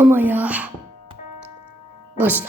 Ama ya. Başla.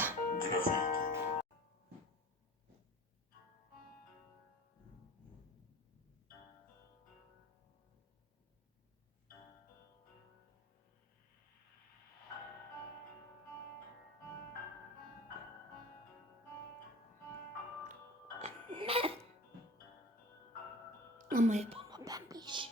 Ama yapamam ben bu işi.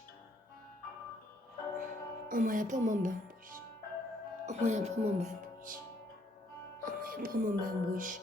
Ama yapamam ben bu işi. Ama yapamam ben bu işi. Ama yapamam ben bu işi.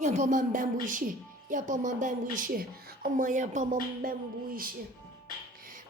Yapamam ben bu işi. Yapamam ben bu işi. Ama yapamam ben bu işi.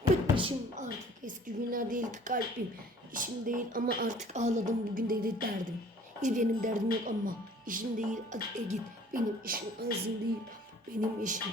Bıkmışım artık eski günler değil kalbim. İşim değil ama artık ağladım bugün değil derdim. Hiç benim derdim yok ama işim değil hadi e git. Benim işim azim değil benim işim.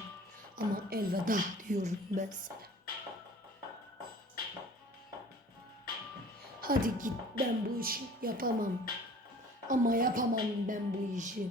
Ama elveda diyorum ben sana. Hadi git ben bu işi yapamam. Ama yapamam ben bu işi.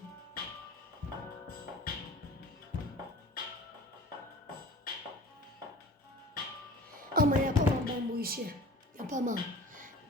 Ama yapamam ben bu işi. Yapamam.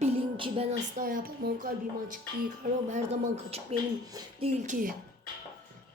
Bilin ki ben asla yapamam. Kalbim açık değil. Karam her zaman kaçık benim değil ki.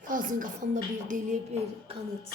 Kalsın kafamda bir deli bir kanıt.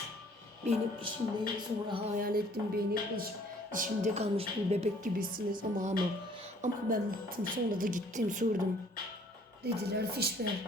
Benim işim sonra hayal ettim benim işim. İşimde kalmış bir bebek gibisiniz ama ama. Ama ben baktım sonra da gittim sordum. Dediler fiş ver.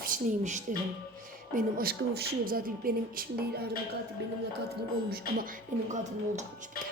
Fiş neymiş dedim. Benim aşkım fişi yok zaten benim işim değil. Ayrıca katil benimle katilim olmuş ama benim katilim olacakmış bir de.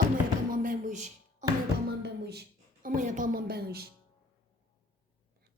Ama yapamam ben bu işi. Ama yapamam ben bu işi. Ama yapamam ben bu işi.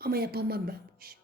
Ama yapamam ben bu işi.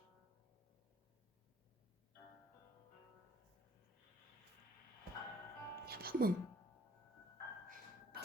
Yapamam.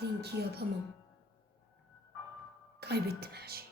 Bilin ki yapamam. Kaybettim her şeyi.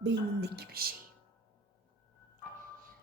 Beynimdeki bir şey.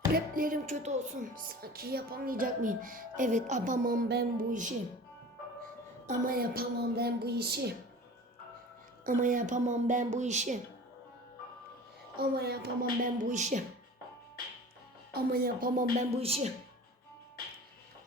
Raplerim kötü olsun. Sanki yapamayacak mıyım? Evet yapamam ben bu işi. Ama yapamam ben bu işi. Ama yapamam ben bu işi. Ama yapamam ben bu işi. Ama yapamam ben bu işi.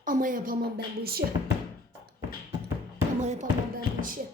Ama yapamam ben bu işi. Ama yapamam ben bu işi.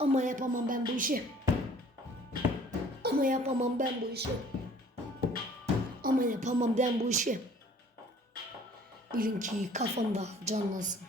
Ama yapamam ben bu işi. Ama yapamam ben bu işi. Ama yapamam ben bu işi. Bilin ki kafamda canlasın.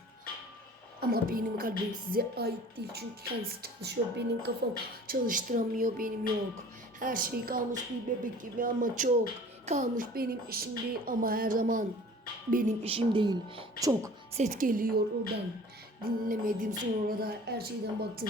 Ama benim kalbim size ait değil çünkü kendisi çalışıyor. Benim kafam çalıştıramıyor benim yok. Her şey kalmış bir bebek gibi ama çok. Kalmış benim işim değil ama her zaman benim işim değil. Çok ses geliyor oradan. Dinlemedim sonra da her şeyden baktım.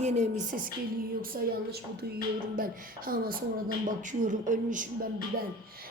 Yine mi ses geliyor yoksa yanlış mı duyuyorum ben? Ama sonradan bakıyorum ölmüşüm ben bir ben.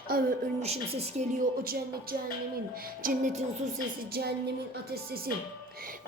Ama ölmüşüm ses geliyor o cennet cehennemin. Cennetin su sesi cehennemin ateş sesi.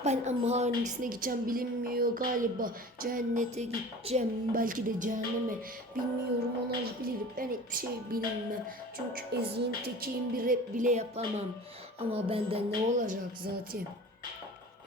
Ben ama hangisine gideceğim bilinmiyor galiba. Cennete gideceğim belki de cehenneme. Bilmiyorum ben hiçbir şey bilmem. Çünkü eziyim tekiyim bir rap bile yapamam. Ama benden ne olacak zaten.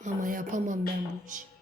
Ama yapamam ben bu işi.